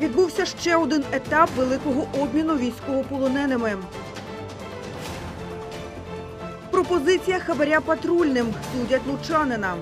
Відбувся ще один етап великого обміну військовополоненими. Пропозиція хабаря патрульним судять лучанина.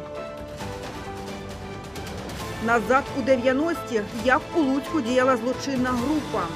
Назад у 90-ті, як у Луцьку діяла злочинна група.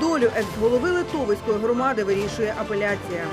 Долю екс-голови Литовської громади вирішує апеляція.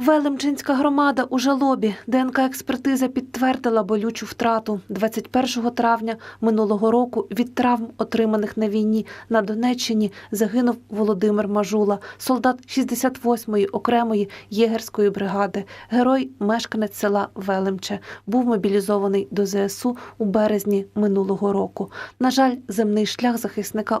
Велимчинська громада у жалобі. ДНК-експертиза підтвердила болючу втрату. 21 травня минулого року від травм, отриманих на війні на Донеччині, загинув Володимир Мажула, солдат 68-ї окремої єгерської бригади, герой, мешканець села Велимче. Був мобілізований до ЗСУ у березні минулого року. На жаль, земний шлях захисника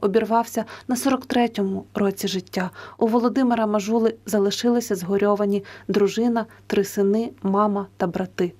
обірвався на 43-му році життя. У Володимира Мажули залишилися згорьовані дружина, три сини, мама та брати.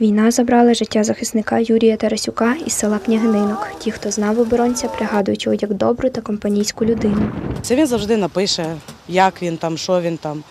Війна забрала життя захисника Юрія Тарасюка із села Княгининок. Ті, хто знав оборонця, пригадують його як добру та компанійську людину. Це він завжди напише, як він там, що він там.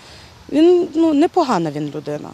Він ну, непогана він людина.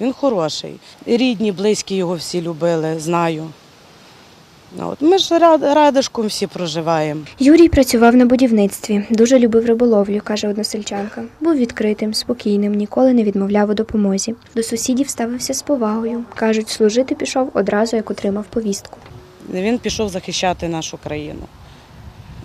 Він хороший. Рідні, близькі його всі любили, знаю. Ну, От ми ж рад- радишком всі проживаємо. Юрій працював на будівництві, дуже любив риболовлю, каже односельчанка. Був відкритим, спокійним, ніколи не відмовляв у допомозі. До сусідів ставився з повагою. кажуть, служити пішов одразу, як отримав повістку. Він пішов захищати нашу країну.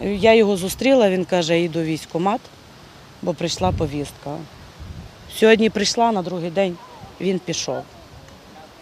Я його зустріла, він каже, йду в військкомат, бо прийшла повістка. Сьогодні прийшла, на другий день він пішов.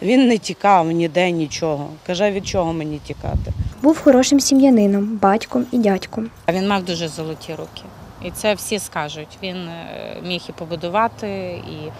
Він не тікав ніде нічого. Каже, від чого мені тікати? Був хорошим сім'янином, батьком і дядьком. А він мав дуже золоті руки. І це всі скажуть. Він е, міг і побудувати, і,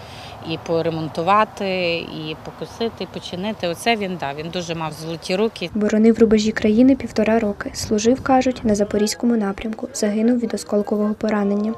і поремонтувати, і покосити, і починити. Оце він дав. Він дуже мав золоті руки. Боронив рубежі країни півтора роки. Служив, кажуть, на запорізькому напрямку. Загинув від осколкового поранення.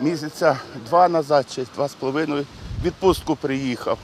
місяця два назад, чи два з половиною, відпустку приїхав.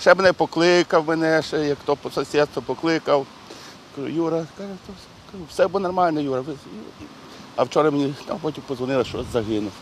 Ще мене покликав, мене ще як то по сусідству покликав. Кажу, Юра, каже, «То все, кажу, все буде нормально, Юра. А вчора мені там потім подзвонили, що загинув.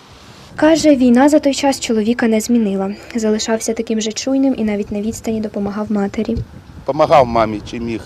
Каже, війна за той час чоловіка не змінила. Залишався таким же чуйним і навіть на відстані допомагав матері. Помагав мамі, чи міг.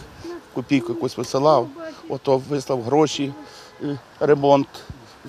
Копійку якусь висилав, ото вислав гроші, е, ремонт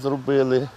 зробили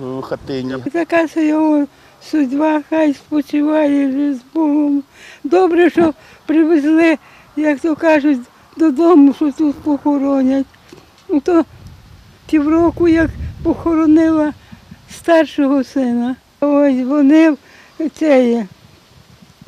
в хатині. Така його судьба, хай спочиває вже з Богом. Добре, що привезли, як то кажуть, додому, що тут похоронять. Ну, то півроку як похоронила старшого сина. Ось вони це є.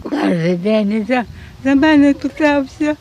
Кожен день за, за мене питався.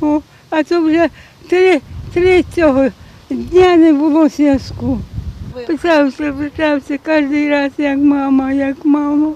О, а то вже три, три цього дня не було зв'язку. Писався, писався кожен раз, як мама, як мама.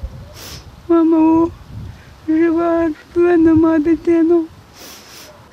Мама о, жива, нема дитину.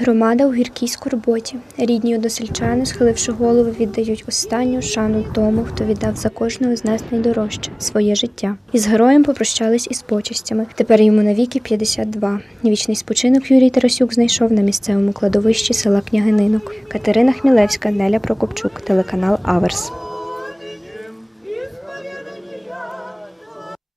Громада у гіркій скорботі. Рідні односельчани, схиливши голови, віддають останню шану тому, хто віддав за кожного з нас найдорожче своє життя. Із героєм попрощались із почестями. Тепер йому навіки 52. Вічний спочинок Юрій Тарасюк знайшов на місцевому кладовищі села Княгининок. Катерина Хмілевська, Неля Прокопчук, телеканал Аверс.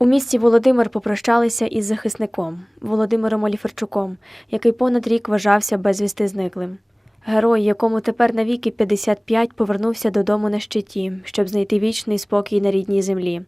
У місті Володимир попрощалися із захисником Володимиром Оліферчуком, який понад рік вважався безвісти зниклим. Герой, якому тепер навіки 55, повернувся додому на щиті, щоб знайти вічний спокій на рідній землі.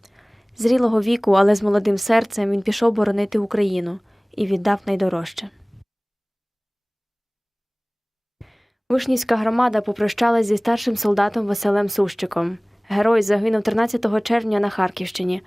Зрілого віку, але з молодим серцем він пішов боронити Україну і віддав найдорожче. Вишнівська громада попрощалась зі старшим солдатом Василем Сущиком. Герой загинув 13 червня на Харківщині.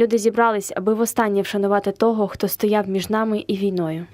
Люди зібрались, аби востаннє вшанувати того, хто стояв між нами і війною.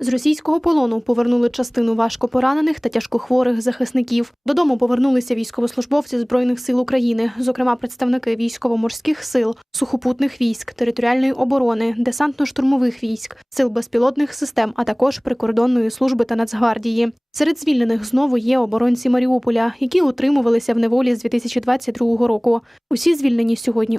З російського полону повернули частину важкопоранених та тяжкохворих захисників. Додому повернулися військовослужбовці Збройних сил України, зокрема представники військово-морських сил, сухопутних військ, територіальної оборони, десантно-штурмових військ, сил безпілотних систем, а також прикордонної служби та Нацгвардії. Серед звільнених знову є оборонці Маріуполя, які утримувалися в неволі з 2022 року. Усі звільнені сьогодні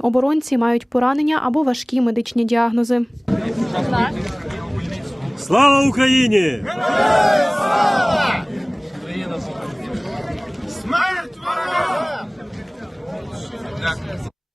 оборонці мають поранення або важкі медичні діагнози. Слава Україні!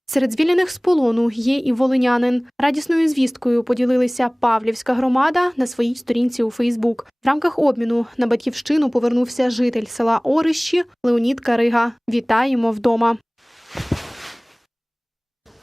Серед звільнених з полону є і волинянин. Радісною звісткою поділилися Павлівська громада на своїй сторінці у Фейсбук. В рамках обміну на батьківщину повернувся житель села Орищі Леонід Карига. Вітаємо вдома.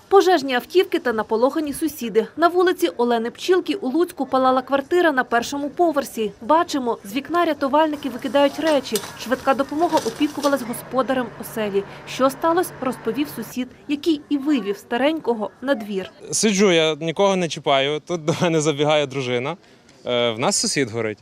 Пожежні автівки та наполохані сусіди. На вулиці Олени Пчілки у Луцьку палала квартира на першому поверсі. Бачимо, з вікна рятувальники викидають речі. Швидка допомога опікувалась господарем оселі. Що сталося, розповів сусід, який і вивів старенького на двір. Сиджу, я нікого не чіпаю. Тут до мене забігає дружина. Е, В нас сусід горить.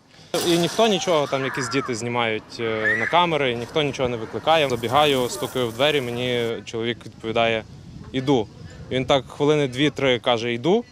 І ніхто нічого, там якісь діти знімають е, на камери, ніхто нічого не викликає. Забігаю, стукаю в двері, мені чоловік відповідає: іду. Він так хвилини дві-три каже, йду.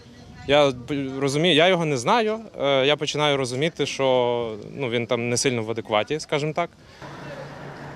Я розумію, я його не знаю. Е, Я починаю розуміти, що ну, він там не сильно в адекваті, скажімо так.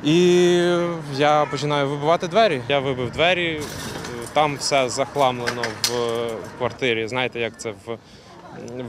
І я починаю вибивати двері. Я вибив двері, там все захламлено в квартирі. Знаєте, як це в,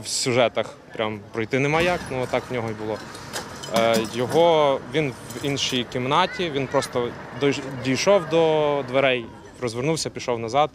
в сюжетах прям пройти нема як, ну так в нього й було. Е, Його він в іншій кімнаті, він просто дійшов до дверей, розвернувся, пішов назад.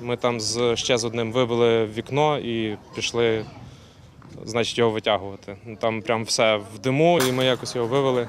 Ми там з, ще з одним вибили вікно і пішли, значить, його витягувати. Ну, Там прям все в диму, і ми якось його вивели.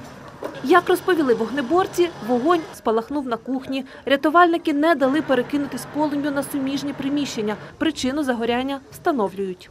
Як розповіли вогнеборці, вогонь спалахнув на кухні. Рятувальники не дали перекинутись полум'ю на суміжні приміщення. Причину загоряння встановлюють.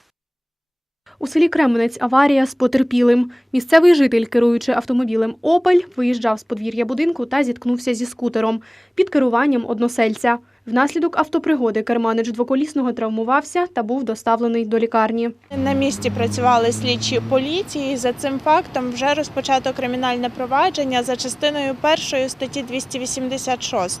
У селі Кременець аварія з потерпілим. Місцевий житель, керуючи автомобілем Опель, виїжджав з подвір'я будинку та зіткнувся зі скутером під керуванням односельця. Внаслідок автопригоди керманич двоколісного травмувався та був доставлений до лікарні. На місці працювали слідчі поліції. За цим фактом вже розпочато кримінальне провадження за частиною першої статті 286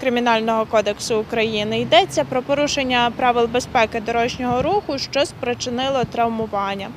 Кримінального кодексу України. Йдеться про порушення правил безпеки дорожнього руху, що спричинило травмування.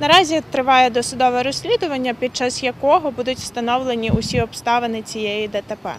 Наразі триває досудове розслідування, під час якого будуть встановлені усі обставини цієї ДТП.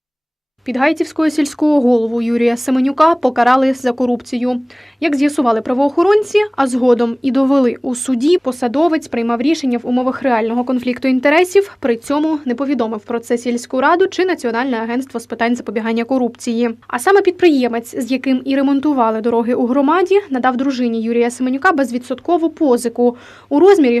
Підгайцівського сільського голову Юрія Семенюка покарали за корупцію. Як з'ясували правоохоронці, а згодом і довели у суді, посадовець приймав рішення в умовах реального конфлікту інтересів. При цьому не повідомив про це сільську раду чи Національне агентство з питань запобігання корупції. А саме підприємець, з яким і ремонтували дороги у громаді, надав дружині Юрія Семенюка безвідсоткову позику у розмірі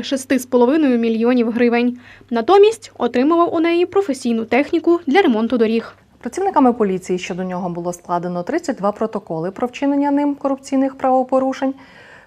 6,5 мільйонів гривень. Натомість отримував у неї професійну техніку для ремонту доріг. Працівниками поліції щодо нього було складено 32 протоколи про вчинення ним корупційних правопорушень.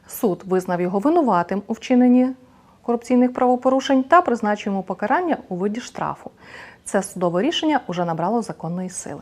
Суд визнав його винуватим у вчиненні корупційних правопорушень та призначив йому покарання у виді штрафу. Це судове рішення уже набрало законної сили.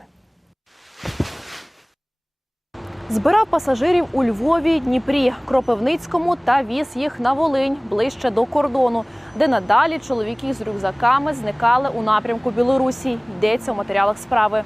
Збирав пасажирів у Львові, Дніпрі, Кропивницькому та віз їх на Волинь ближче до кордону, де надалі чоловіки з рюкзаками зникали у напрямку Білорусі. Йдеться у матеріалах справи.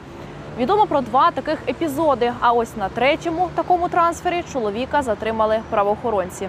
Відомо про два таких епізоди. А ось на третьому такому трансфері чоловіка затримали правоохоронці.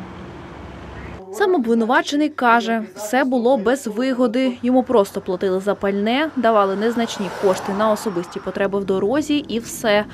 Сам обвинувачений каже, все було без вигоди. Йому просто платили за пальне, давали незначні кошти на особисті потреби в дорозі і все.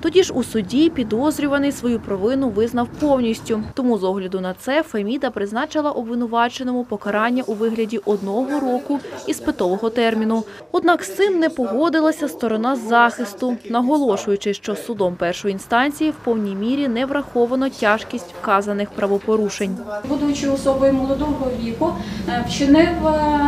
Тоді ж у суді підозрюваний свою провину визнав повністю. Тому з огляду на це Феміда призначила обвинуваченому покарання у вигляді одного року іспитового терміну. Однак з цим не погодилася сторона захисту, наголошуючи, що судом першої інстанції в повній мірі не враховано тяжкість вказаних правопорушень. будучи особою молодого віку, е, вчинив е,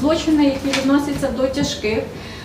злочини, які відносяться до тяжких,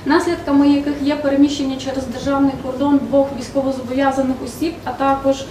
наслідками яких є переміщення через державний кордон двох військовозобов'язаних осіб, а також е,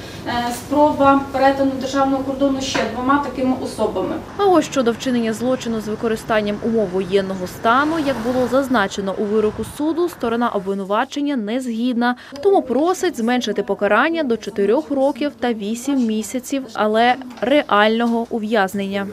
спроба перетину державного кордону ще двома такими особами. А ось щодо вчинення злочину з використанням умов воєнного стану, як було зазначено у вироку суду, сторона обвинувачення не згідна, тому просить зменшити покарання до 4 років та 8 місяців, але реального ув'язнення.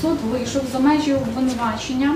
Суд вийшов за межі обвинувачення,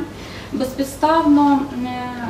безпідставно е,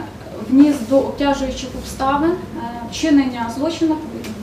вніс до обтяжуючих обставин е, вчинення злочину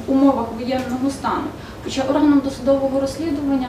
в умовах воєнного стану. Хоча органом досудового розслідування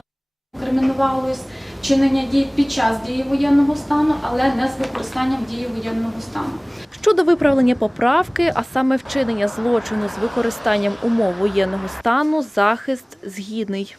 кримінувалось вчинення дій під час дії воєнного стану, але не з використанням дії воєнного стану. Щодо виправлення поправки, а саме вчинення злочину з використанням умов воєнного стану, захист згідний.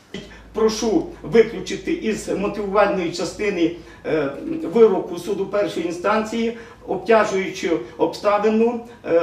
Прошу виключити із мотивувальної частини е, вироку суду першої інстанції, обтяжуючи обставину е,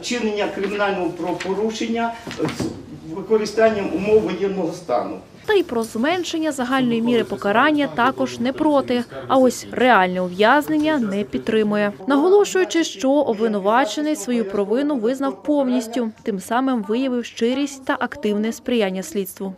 вчинення кримінального правопорушення з використанням умов воєнного стану. Та й про зменшення загальної міри покарання також не проти. А ось реальне ув'язнення не підтримує, наголошуючи, що обвинувачений свою провину визнав повністю, тим самим виявив щирість та активне сприяння слідству.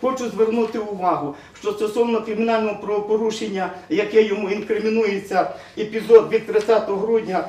Хочу звернути увагу, що стосовно кримінального правопорушення, яке йому інкримінується епізод від 30 грудня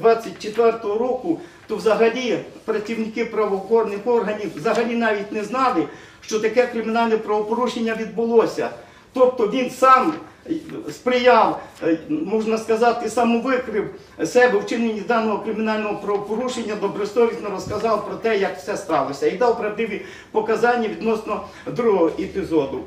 24 року, то взагалі працівники правоохоронних органів взагалі навіть не знали, що таке кримінальне правопорушення відбулося. Тобто він сам е, сприяв, е, можна сказати, самовикрив себе в чиненні даного кримінального правопорушення, добросовісно розказав про те, як все сталося, і дав правдиві показання відносно другого епізоду.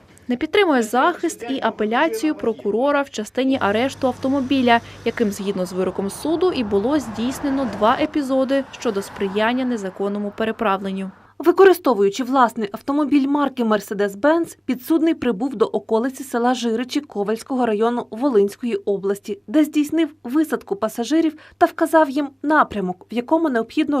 Не підтримує захист і апеляцію прокурора в частині арешту автомобіля, яким згідно з вироком суду і було здійснено два епізоди щодо сприяння незаконному переправленню. Використовуючи власний автомобіль марки Мерседес-Бенц, підсудний прибув до околиці села Жиричі Ковальського району Волинської області, де здійснив висадку пасажирів та вказав їм напрямок, в якому необхідно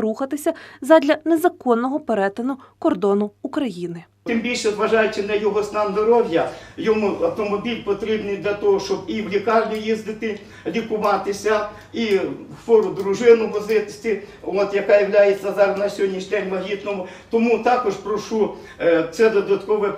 рухатися задля незаконного перетину кордону України. Тим більше, зважаючи на його стан здоров'я, йому автомобіль потрібний для того, щоб і в лікарню їздити, лікуватися, і хвору дружину возити, от, яка є зараз на сьогоднішній день вагітному. Тому також прошу е, це додаткове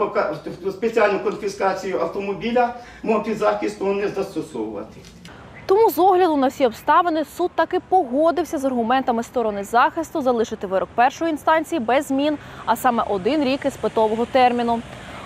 спеціальну конфіскацію автомобіля, мого підзахисту не застосовувати. Тому з огляду на всі обставини суд таки погодився з аргументами сторони захисту залишити вирок першої інстанції без змін, а саме один рік із питового терміну.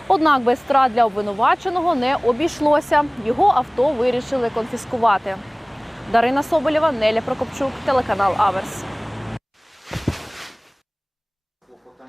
Однак без втрат для обвинуваченого не обійшлося. Його авто вирішили конфіскувати. Дарина Соболєва, Неля Прокопчук, телеканал Аверс.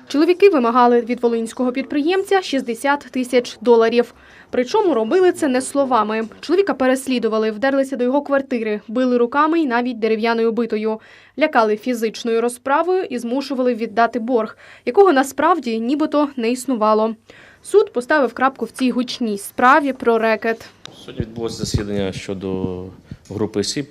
Чоловіки вимагали від волинського підприємця 60 тисяч доларів. Причому робили це не словами. Чоловіка переслідували, вдерлися до його квартири, били руками і навіть дерев'яною битою, лякали фізичною розправою і змушували віддати борг, якого насправді нібито не існувало. Суд поставив крапку в цій гучній справі про рекет. Сьогодні відбулося засідання щодо групи осіб,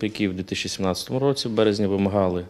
які в 2017 році в березні вимагали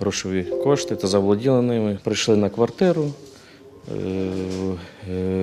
грошові кошти та заволоділи ними. Прийшли на квартиру,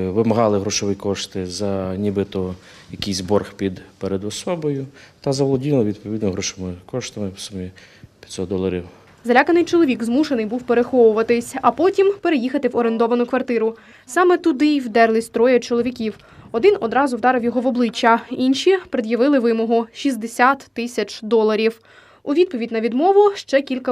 вимагали грошові кошти за нібито якийсь борг під перед особою та заволоділи відповідно грошовими коштами в сумі 500 доларів. Заляканий чоловік змушений був переховуватись, а потім переїхати в орендовану квартиру. Саме туди й вдерлись троє чоловіків. Один одразу вдарив його в обличчя, інші пред'явили вимогу 60 тисяч доларів. У відповідь на відмову ще кілька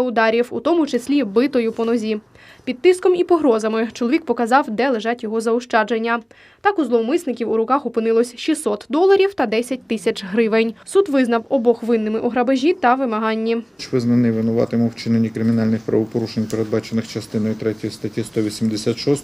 ударів, у тому числі битою по нозі. Під тиском і погрозами чоловік показав, де лежать його заощадження. Так у зловмисників у руках опинилось 600 доларів та 10 тисяч гривень. Суд визнав обох винними у грабежі та вимаганні. Визнаний винуватим у вчиненні кримінальних правопорушень, передбачених частиною 3 статті 186,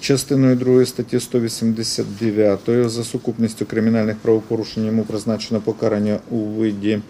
частиною 2 статті 189. За сукупністю кримінальних правопорушень йому призначено покарання у виді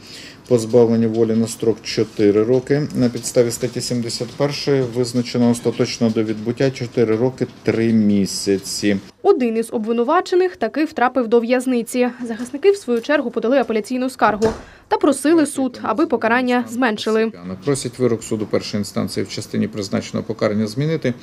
позбавлення волі на строк 4 роки. На підставі статті 71 визначено остаточно до відбуття 4 роки 3 місяці. Один із обвинувачених таки втрапив до в'язниці. Захисники, в свою чергу, подали апеляційну скаргу та просили суд, аби покарання зменшили. Просять вирок суду першої інстанції в частині призначеного покарання змінити,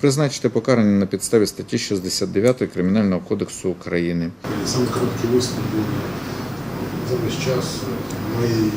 призначити покарання на підставі статті 69 Кримінального кодексу України. Саме короткий виступ був за весь час моєї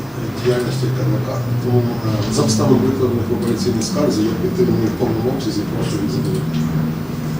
діяльності як адвоката. Тому е, за обставин викладених в операційній скарзі я підтримую в повному обсязі прошу їх задовольнити.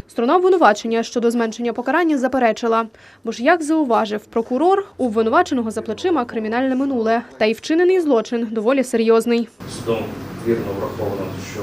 Сторона обвинувачення щодо зменшення покарання заперечила. Бо ж, як зауважив прокурор, у обвинуваченого за плечима кримінальне минуле, та й вчинений злочин доволі серйозний. Судом вірно враховано, що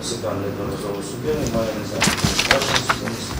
Осипян неодноразово судимий, має незаконну судимість,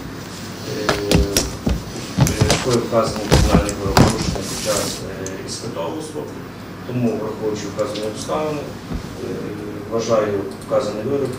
якою вказані кримінальні правопорушення під час е, іспитового строку. Тому, враховуючи вказані обставини, е, вважаю вказаний вирок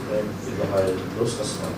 підлягає до скасування.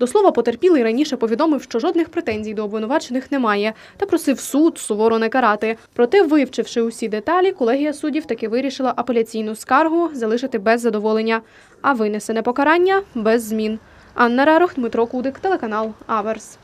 До слова, потерпілий раніше повідомив, що жодних претензій до обвинувачених немає, та просив суд суворо не карати. Проте, вивчивши усі деталі, колегія суддів таки вирішила апеляційну скаргу залишити без задоволення, а винесене покарання без змін. Анна Рарох, Дмитро Кудик, телеканал Аверс.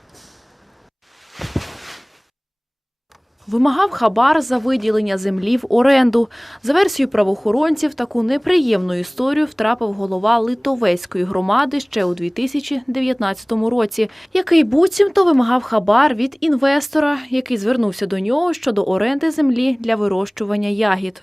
Вимагав хабар за виділення землі в оренду. За версією правоохоронців, таку неприємну історію втрапив голова Литовецької громади ще у 2019 році, який буцімто вимагав хабар від інвестора, який звернувся до нього щодо оренди землі для вирощування ягід.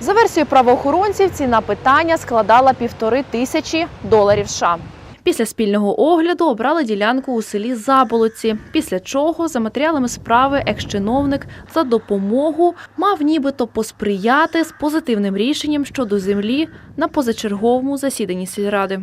За версією правоохоронців, ціна питання складала півтори тисячі доларів США. Після спільного огляду обрали ділянку у селі Заболоці, після чого, за матеріалами справи, екс-чиновник за допомогу мав нібито посприяти з позитивним рішенням щодо землі на позачерговому засіданні сільради.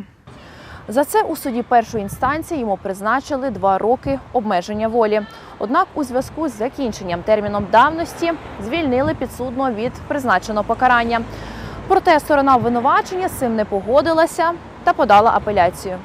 За це у суді першої інстанції йому призначили два роки обмеження волі. Однак, у зв'язку з закінченням терміном давності звільнили підсудного від призначеного покарання. Проте сторона обвинувачення з цим не погодилася та подала апеляцію.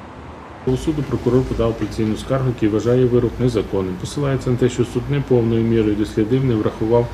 У суду прокурор подав апеляційну скаргу, який вважає вирок незаконним. Посилається на те, що суд не повною мірою дослідив, не врахував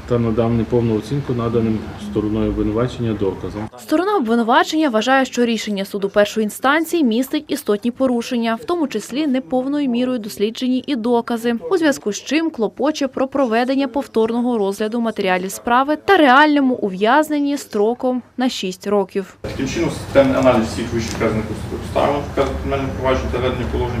та надав неповну оцінку наданим стороною обвинувачення доказам. Сторона обвинувачення вважає, що рішення суду першої інстанції містить істотні порушення, в тому числі неповною мірою досліджені і докази, у зв'язку з чим клопоче про проведення повторного розгляду матеріалів справи та реальному ув'язненні строком на 6 років. Таким чином, системний аналіз всіх вищевказаних обставин, вказаних кримінальне провадження та ведення положень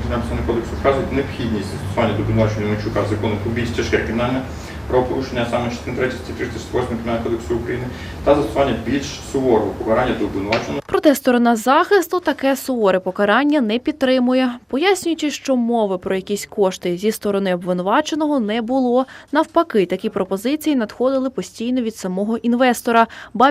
Кримінального кодексу вказують необхідність застосування до обвинувачення Мельчука закону про більш тяжке кримінальне правопорушення, а саме частини 3 статті 308 Кримінального кодексу України, та застосування більш суворого покарання до обвинуваченого Проте сторона захисту таке суворе покарання не підтримує, пояснюючи, що мови про якісь кошти зі сторони обвинуваченого не було. Навпаки, такі пропозиції надходили постійно від самого інвестора. Ба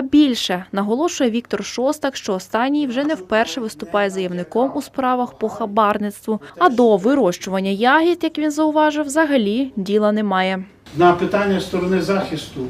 більше наголошує Віктор Шостак, що останній вже не вперше виступає заявником у справах по хабарництву. А до вирощування ягід, як він зауважив, взагалі діла немає. На питання сторони захисту,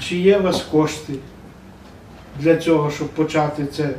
чи є у вас кошти для цього, щоб почати це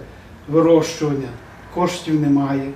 вирощування? Коштів немає.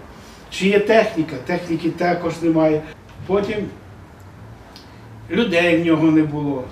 Чи є техніка? Техніки також немає. Потім людей в нього не було.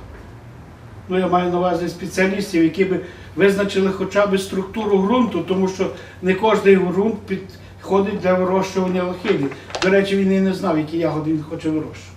Ну, я маю на увазі спеціалістів, які би визначили хоча б структуру ґрунту, тому що не кожен ґрунт підходить для вирощування лохини. До речі, він і не знав, які ягоди він хоче вирощувати.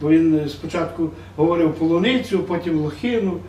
Бо він е, спочатку говорив полуницю, потім лохину.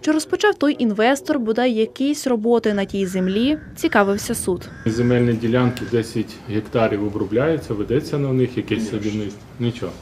Чи розпочав той інвестор бодай якісь роботи на тій землі? Цікавився суд. Земельні ділянки 10 гектарів обробляються, ведеться на них якесь садівництво. Нічого.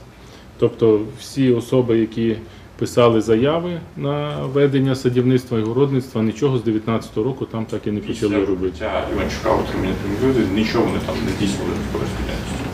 Тобто всі особи, які писали заяви на ведення садівництва і городництва, нічого з 19 року там так і не почали робити. Іванчука отримання люди, нічого вони там не дійсно не.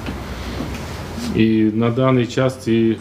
І на даний час ці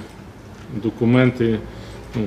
документи ну,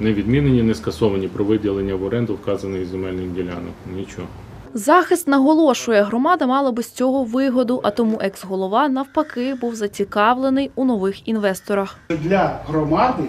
не відмінені, не скасовані про виділення в оренду вказаних земельних ділянок. Нічого. Захист наголошує, громада мала би з цього вигоду, а тому екс-голова навпаки був зацікавлений у нових інвесторах. Для громади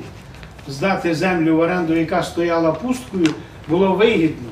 здати землю в оренду, яка стояла пусткою, було вигідно.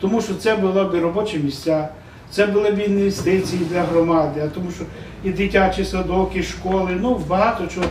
Тому що це були б робочі місця, це були б інвестиції для громади, а тому що і дитячі садок, і школи, ну багато чого.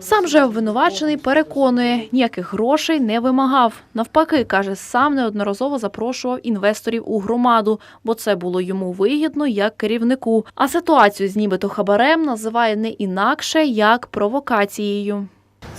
Сам же обвинувачений переконує, ніяких грошей не вимагав. Навпаки, каже, сам неодноразово запрошував інвесторів у громаду, бо це було йому вигідно як керівнику. А ситуацію з нібито хабарем називає не інакше як провокацією.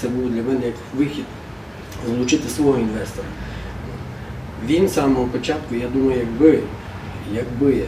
Це був для мене як вихід залучити свого інвестора. Він з самого початку, я думаю, якби, якби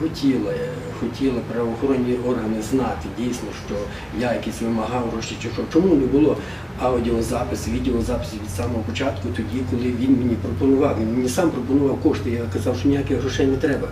хотіли, хотіли правоохоронні органи знати дійсно, що я якийсь вимагав гроші чи що, чому не було аудіозапис, відеозапис від самого початку, тоді, коли він мені пропонував. Він мені сам пропонував кошти, я казав, що ніяких грошей не треба.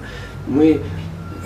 Ми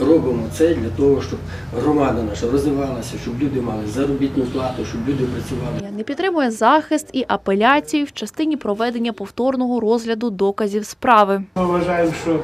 робимо це для того, щоб громада наша розвивалася, щоб люди мали заробітну плату, щоб люди працювали. Не підтримує захист і апеляцію в частині проведення повторного розгляду доказів справи. Ми вважаємо, що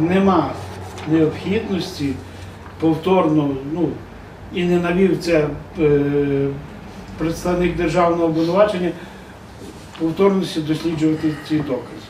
нема необхідності повторно, ну і не навів це е, представник державного обвинувачення повторності досліджувати ці докази.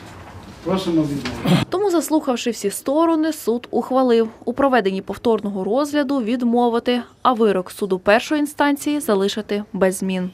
Просимо відмовити. Тому, заслухавши всі сторони, суд ухвалив у проведенні повторного розгляду відмовити, а вирок суду першої інстанції залишити без змін.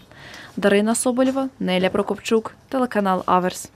Дарина Соболєва, Неля Прокопчук, телеканал Аверс.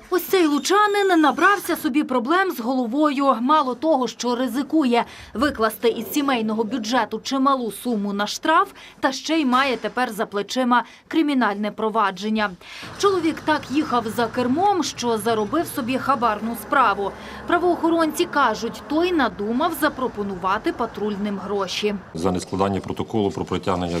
Ось це Цей лучанин набрався собі проблем з головою. Мало того, що ризикує викласти із сімейного бюджету чималу суму на штраф, та ще й має тепер за плечима кримінальне провадження. Чоловік так їхав за кермом, що заробив собі хабарну справу. Правоохоронці кажуть, той надумав запропонувати патрульним гроші. за нескладання протоколу про притягнення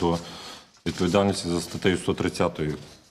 до відповідальності за статтею 130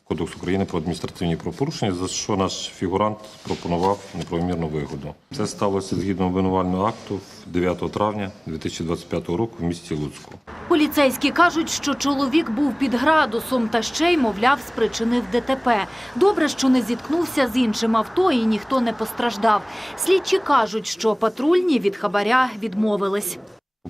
Кодексу України про адміністративні правопорушення, за що наш фігурант пропонував неправомірну вигоду. Це сталося згідно обвинувального акту 9 травня 2025 року в місті Луцьку. Поліцейські кажуть, що чоловік був під градусом та ще й, мовляв, спричинив ДТП. Добре, що не зіткнувся з іншим авто і ніхто не постраждав. Слідчі кажуть, що патрульні від хабаря відмовились. По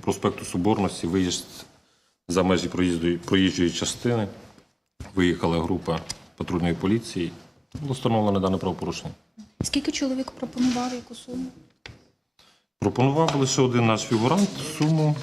проспекту Соборності виїзд за межі проїжджої частини виїхала група патрульної поліції. Було встановлено дане правопорушення. Скільки чоловік пропонував яку суму? Пропонував лише один наш фігурант суму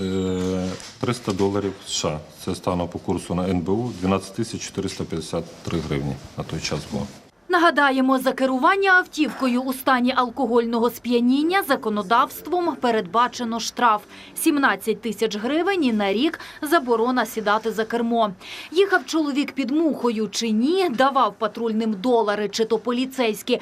е, 300 доларів США. Це станом по курсу на НБУ 12 тисяч 453 гривні на той час було. Нагадаємо, за керування автівкою у стані алкогольного сп'яніння законодавством передбачено штраф – 17 тисяч гривень і на рік заборона сідати за кермо. Їхав чоловік під мухою чи ні, давав патрульним долари чи то поліцейські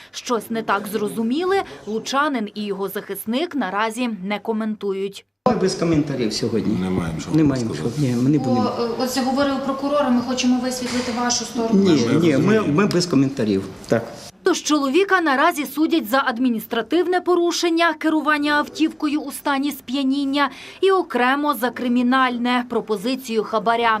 щось не так зрозуміли, лучанин і його захисник наразі не коментують. Без коментарів сьогодні. Не маємо що Не маємо що. Ні, ми не будемо. Ось говорив прокурор, ми хочемо висвітлити вашу сторону. Ні, ні, ми, ми без коментарів. Так. Тож чоловіка наразі судять за адміністративне порушення, керування автівкою у стані сп'яніння і окремо за кримінальне пропозицію хабаря.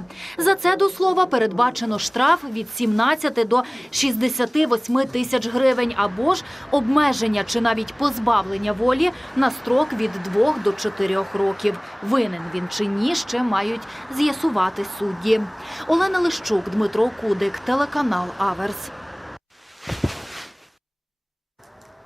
За це, до слова, передбачено штраф від 17 до 68 тисяч гривень або ж обмеження чи навіть позбавлення волі на строк від 2 до 4 років. Винен він чи ні, ще мають з'ясувати судді. Олена Лищук, Дмитро Кудик, телеканал Аверс.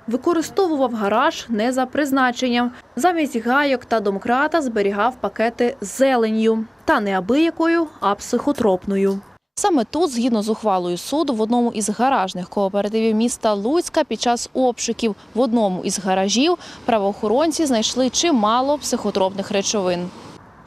Використовував гараж не за призначенням. Замість гайок та домкрата зберігав пакети з зеленню. Та не абиякою, а психотропною. Саме тут, згідно з ухвалою суду, в одному із гаражних кооперативів міста Луцька під час обшуків в одному із гаражів правоохоронці знайшли чимало психотропних речовин.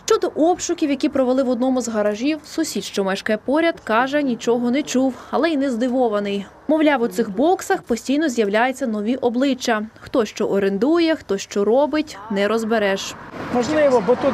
Щодо обшуків, які провели в одному з гаражів, сусід, що мешкає поряд, каже, нічого не чув, але й не здивований. Мовляв, у цих боксах постійно з'являються нові обличчя. Хто що орендує, хто що робить, не розбереш. Можливо, бо тут,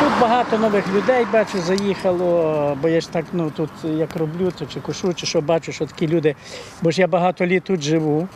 тут багато нових людей, бачу, заїхало, бо я ж так ну, тут як роблю, то чи кошу, чи що бачу, що такі люди. Бо ж я багато літ тут живу.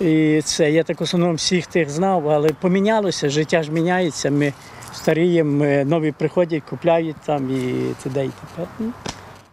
І це я так в основному всіх тих знав, але помінялося, життя ж міняється. Ми старіємо, нові приходять, купляють там і туди і тепер. Ну,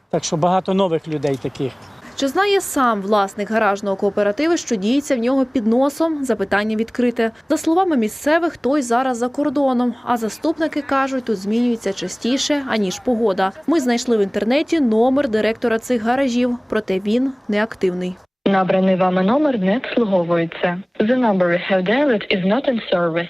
Так що багато нових людей таких. Чи знає сам власник гаражного кооперативу, що діється в нього під носом? Запитання відкрите. За словами місцевих, той зараз за кордоном. А заступники кажуть, тут змінюється частіше аніж погода. Ми знайшли в інтернеті номер директора цих гаражів, проте він неактивний. Набраний вами номер не обслуговується. The number you have dialed is not in service.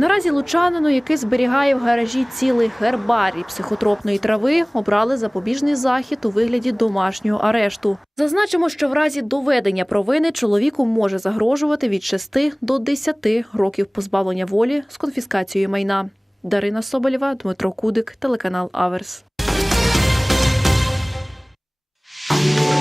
Наразі лучанину, який зберігає в гаражі цілий гербарій психотропної трави, обрали запобіжний захід у вигляді домашнього арешту. Зазначимо, що в разі доведення провини чоловіку може загрожувати від 6 до 10 років позбавлення волі з конфіскацією майна. Дарина Соболєва, Дмитро Кудик, телеканал Аверс.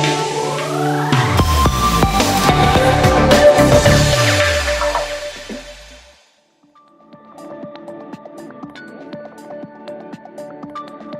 –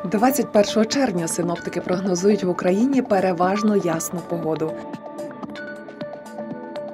21 червня синоптики прогнозують в Україні переважно ясну погоду.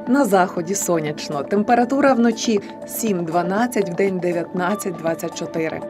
На заході сонячно. Температура вночі 7-12, вдень 19-24.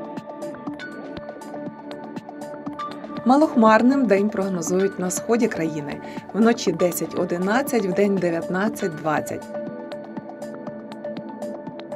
Малохмарним день прогнозують на сході країни. Вночі 10-11, вдень 19-20.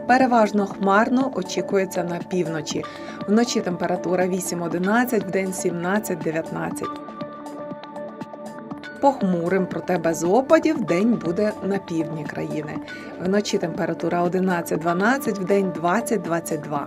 Переважно хмарно очікується на півночі. Вночі температура 8-11, вдень 17-19. Похмурим, проте без опадів, день буде на півдні країни. Вночі температура 11-12, вдень 20-22.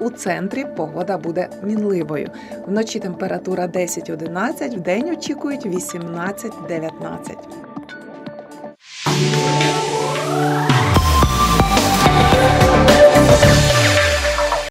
У центрі погода буде мінливою. Вночі температура 10-11, вдень очікують 18-19.